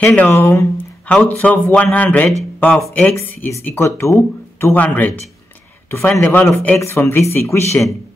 Hello, how to solve 100 power of x is equal to 200. To find the value of x from this equation.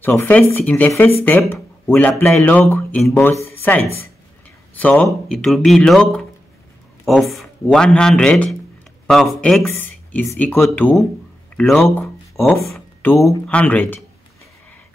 So first, in the first step, we'll apply log in both sides. So it will be log of 100 power of x is equal to log of 200.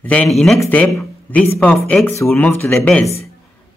Then in next step, this power of x will move to the base.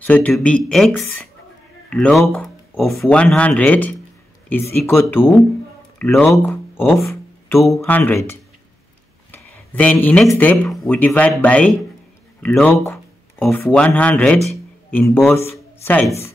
So it will be x log of 100 is equal to log of 200. Then in next step, we divide by log of 100 in both sides.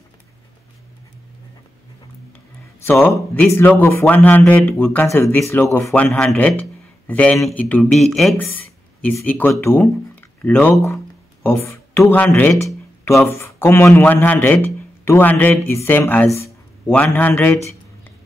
So this log of 100 will cancel this log of 100. Then it will be x is equal to log of 200 to have common 100 200 is same as 100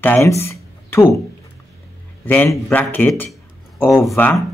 times 2 then bracket over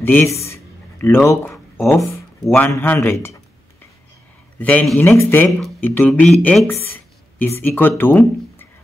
this log of 100 then in next step it will be x is equal to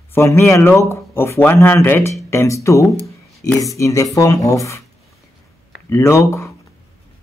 from here log of 100 times 2 is in the form of log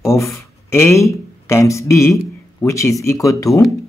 of a times b which is equal to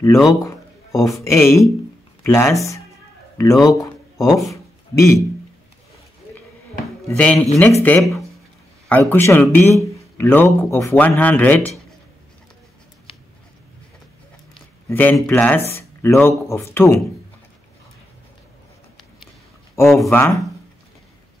log of A plus log of B. Then in next step, our equation will be log of 100 then plus log of 2 over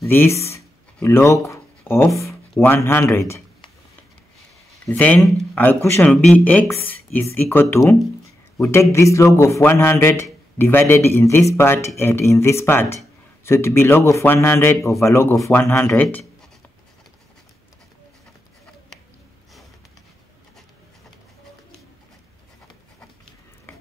this log of 100 then our equation will be x is equal to we take this log of 100 divided in this part and in this part. So to be log of 100 over log of 100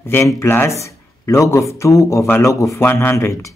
then plus log of 2 over log of 100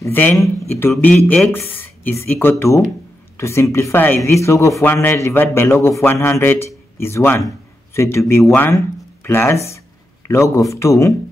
then it will be x is equal to to simplify, this log of 100 divided by log of 100 is 1. So it will be 1 plus log of 2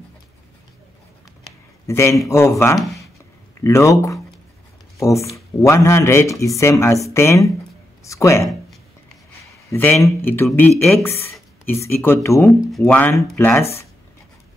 then over log of 100 is same as 10 square. Then it will be x is equal to 1 plus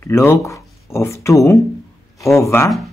log of 2 over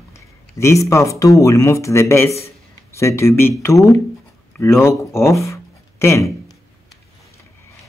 this power of 2 will move to the base so it will be 2 log of 10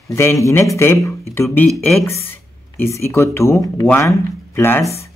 then in next step it will be x is equal to 1 plus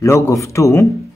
log of 2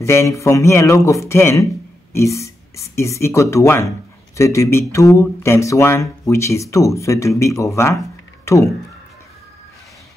then from here log of 10 is is equal to 1 so it will be 2 times 1 which is 2 so it will be over 2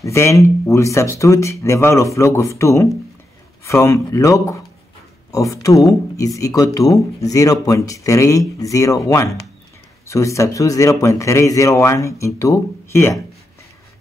then we'll substitute the value of log of 2 from log of 2 is equal to 0 0.301 so substitute 0 0.301 into here.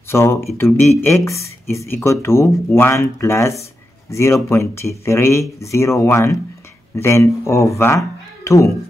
So it will be x is equal to 1 plus 0 0.301 then over 2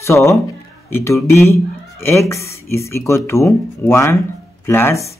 so it will be x is equal to 1 plus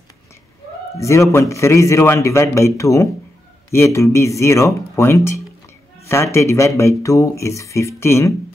0 0.301 divided by 2 here it will be 0 30 divided by 2 is 15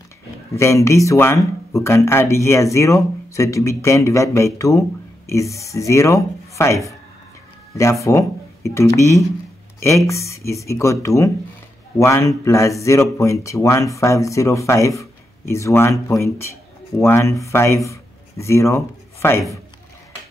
then this one we can add here 0 so it will be 10 divided by 2 is 0 5 therefore it will be x is equal to 1 plus 0 0.1505 is 1.1505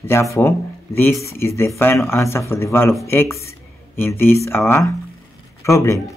therefore this is the final answer for the value of x in this our problem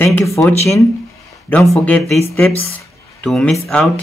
Thank you for watching. Don't forget these steps to miss out.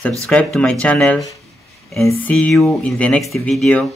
Subscribe to my channel and see you in the next video.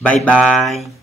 Bye bye.